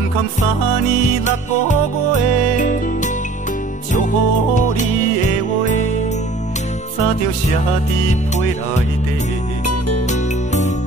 暗藏三年六个月，祝福你的话，早就写在批内底。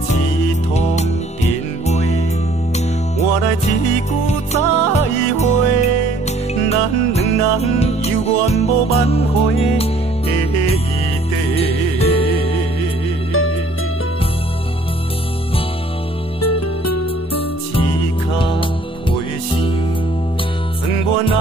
一通电话，换来一句再会，咱两人有缘无挽回的余地。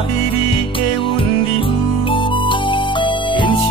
爱你的温柔，天生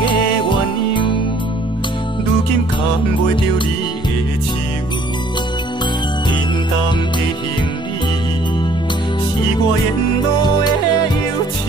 的鸳鸯，如今牵袂着你的手。平淡的行李，是我沿路的忧愁，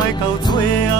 爱到最后，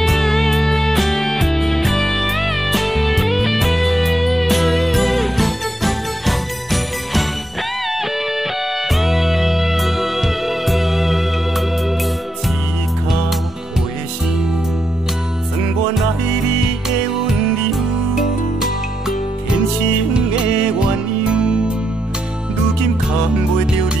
袂着你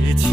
的手。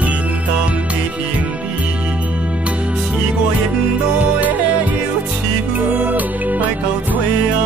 沉重的行李，是我沿路的忧愁，爱到最后。